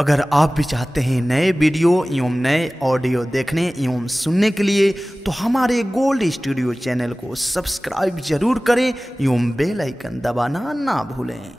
अगर आप भी चाहते हैं नए वीडियो, एवं नए ऑडियो देखने, एवं सुनने के लिए तो हमारे गोल्ड स्टूडियो चैनल को सब्सक्राइब ज़रूर करें, एवं बेल आइकन दबाना ना भूलें।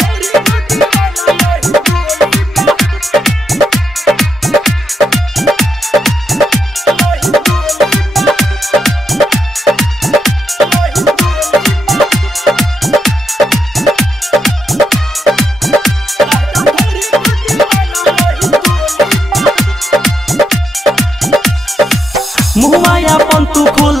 मुहमाया पंतु खोल,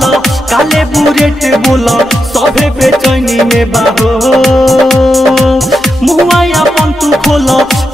काले बुरेट बोल, सभे बेचैनी में बाहो। मुहमाया पंतु खोल,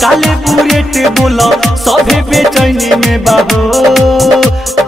काले बुरेट बोल, सभे बेचैनी में बाहो।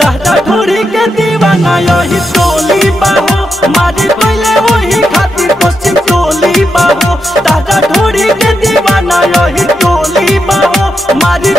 टाटा ढोरी के दीवाना यही टोली बाहो, मारी पहले वही खातिर पश्चिम टोली बाहो। टाटा ढोरी के दीवाना यही टोली बाहो, मारी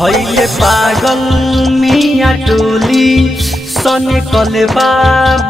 भैले पागल मिया टोली, सने कलबा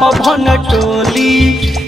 बभन टोली।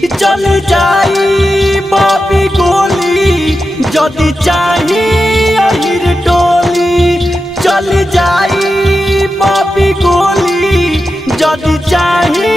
चल जाई बबी गोली, जदि चाही अहिर टोली। चल जाई बबी गोली, जदि चाही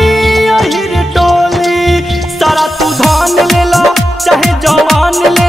अहिर टोली। सारा तू धान ले लो, चाहे जवान ले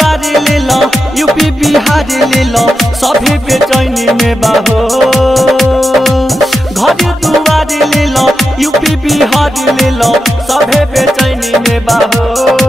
दुआर ले लो यूपी बिहार ले लो, सभी बेचैनी में बहो। घर दुआरी ले लो यूपी बिहार ले लो, सभी बेचैनी में बाहो।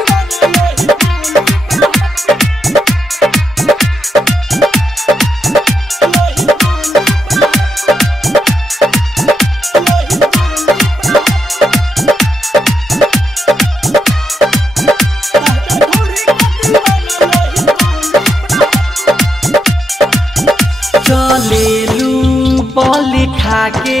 खाके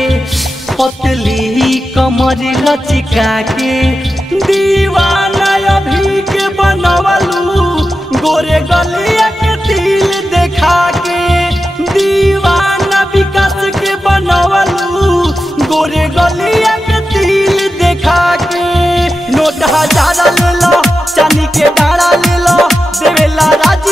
पतली कमर लचिका के दीवाना अभी के बनवलू गोरे गलिया के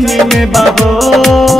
में बाहो